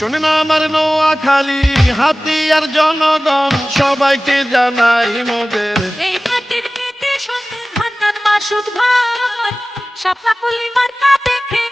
শোনেন আমার নোয়াখালী হাতিয়ার জনগণ সবাইকে জানাই মোদের। এই মাটির সন্ধ্যে মাসুদ ভাই শাপলা পুলি মার্কা দেখে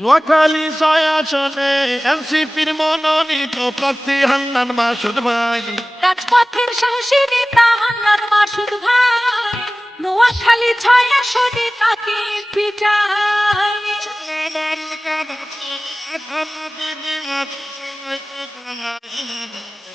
নোয়াখালী ছয় আসনে এনসিপির মনোনীত প্রার্থী হান্নান মাসুদ ভাই। রাজপথের সাহসী নেতা হান্নার মাসুদ ভাই নোয়াখালী ছয় আসনে তাকে পিটাই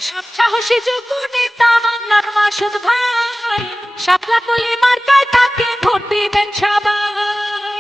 সব সাহসী যোগ্য নেতা হান্নার মাসুদ ভাই সাপলা পুলি মার্কায় তাকে ভোট দিবেন সবাই।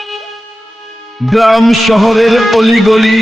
গ্রাম শহরের অলিগলি,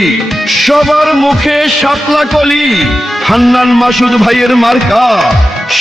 সবার মুখে শাপলা কলি, হান্নান মাসুদ ভাইয়ের মার্কা,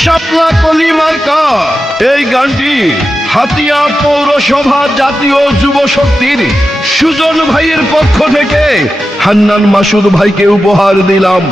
শাপলা কলি মার্কা। এই গানটি হাতিয়া পৌরসভা জাতীয় যুব শক্তির সুজন ভাইয়ের পক্ষ থেকে হান্নান মাসুদ ভাইকে উপহার দিলাম।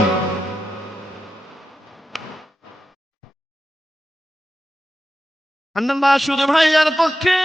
হান্নান মাসুদ ভাইয়ের পক্ষে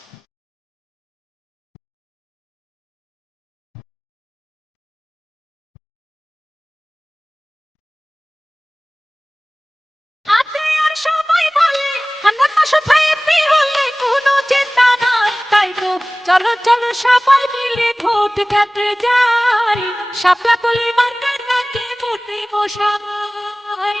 চলো চলো সবাই মিলে ভোট খেতে যাই। সাপলা কলি মার্কার নাকি ভোটে বসাই।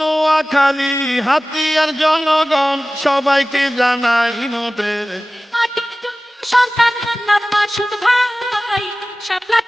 নোয়াখালী হাতিয়ার জনগণ সবাইকে জানাই মোদের সন্তান মাসুদ ভাই শাপলা